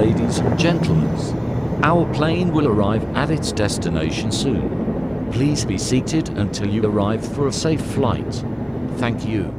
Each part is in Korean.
Ladies and gentlemen, our plane will arrive at its destination soon. Please be seated until you arrive for a safe flight. Thank you.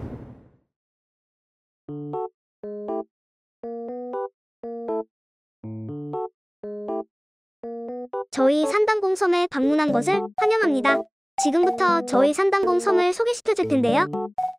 저희 산당공 섬에 방문한 것을 환영합니다. 지금부터 저희 산당공 섬을 소개시켜 줄 텐데요.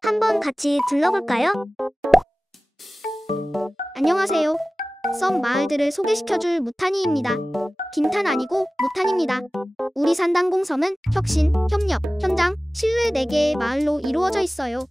한번 같이 둘러볼까요? 안녕하세요. 섬 마을들을 소개시켜 줄 무탄이입니다. 김탄 아니고 무탄입니다. 우리 산당공 섬은 혁신, 협력, 현장, 신뢰 4개의 마을로 이루어져 있어요.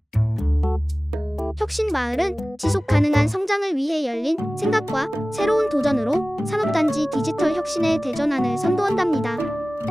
혁신 마을은 지속 가능한 성장을 위해 열린 생각과 새로운 도전으로 산업단지 디지털 혁신의 대전환을 선도한답니다.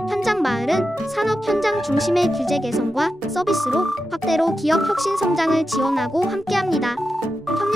현장 마을은 산업 현장 중심의 규제 개선과 서비스로 확대로 기업 혁신 성장을 지원하고 함께합니다.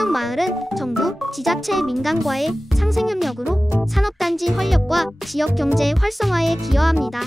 협력 마을은 정부, 지자체, 민간과의 상생 협력으로 산업단지 활력과 지역 경제 활성화에 기여합니다.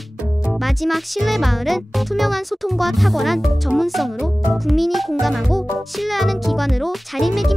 마지막 신뢰 마을은 투명한 소통과 탁월한 전문성으로 국민이 공감하고 신뢰하는 기관으로 자리매김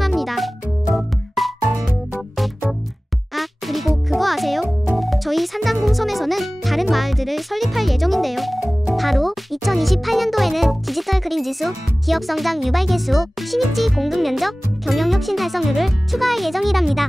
저희 산당공 섬에서는 다른 마을들을 설립할 예정인데요. 바로 2028년도에는 디지털 그림 지수, 기업 성장 유발 개수, 신입지 공급 면적, 경영 혁신 달성률을 추가할 예정이랍니다.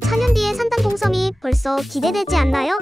4년 뒤의 산당공 섬이 벌써 기대되지 않나요?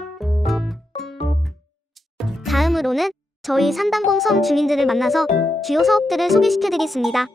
다음으로는 저희 산당공 섬 주민들을 만나서 주요 사업들을 소개시켜드리겠습니다.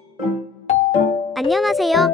안녕하세요.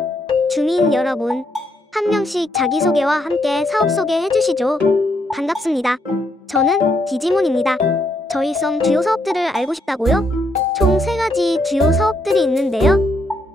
주민 여러분. 한 명씩 자기소개와 함께 사업 소개해 주시죠. 반갑습니다. 저는 디지몬입니다. 저희 성 주요 사업들을 알고 싶다고요? 총 세 가지 주요 사업들이 있는데요.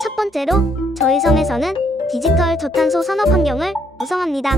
첫 번째로 저희 섬에서는 디지털 저탄소 산업 환경을 구성합니다.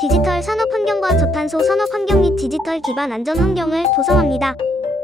디지털 산업 환경과 저탄소 산업 환경 및 디지털 기반 안전 환경을 조성합니다.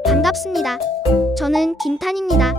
반갑습니다. 저는 김탄입니다.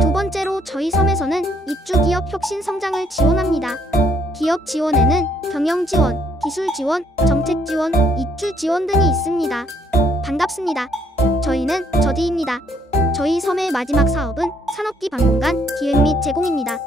두 번째로 저희 섬에서는 입주 기업 혁신 성장을 지원합니다. 기업 지원에는 경영 지원, 기술 지원, 정책 지원, 입주 지원 등이 있습니다. 반갑습니다. 저희는 저디입니다. 저희 섬의 마지막 사업은 산업기 방공간 기획 및 제공입니다.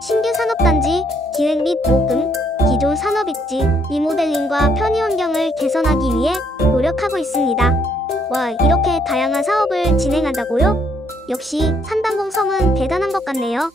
신규 산업단지, 기획 및 모금, 기존 산업 입지, 리모델링과 편의 환경을 개선하기 위해 노력하고 있습니다. 와, 이렇게 다양한 사업을 진행한다고요? 역시 산당공 섬은 대단한 것 같네요.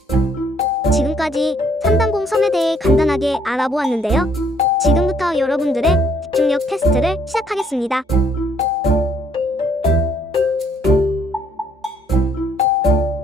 지금까지 산당공 섬에 대해 간단하게 알아보았는데요. 지금부터 여러분들의 집중력 테스트를 시작하겠습니다.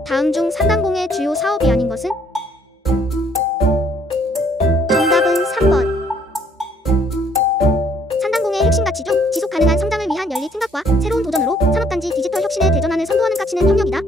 다음 중 산당공의 주요 사업이 아닌 것은? 정답은 3번. 산당공의 핵심 가치 중 지속 가능한 성장을 위한 열린 생각과 새로운 도전으로 산업단지 디지털 혁신의 대전환을 선도하는 가치는 협력이다.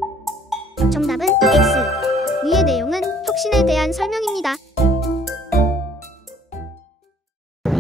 정답은 X. 위의 내용은 혁신에 대한 설명입니다.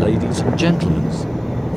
Ladies and gentlemen,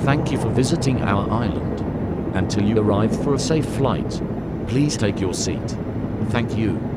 thank you for visiting our island. Until you arrive for a safe flight, please take your seat. Thank you.